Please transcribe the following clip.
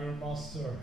Master.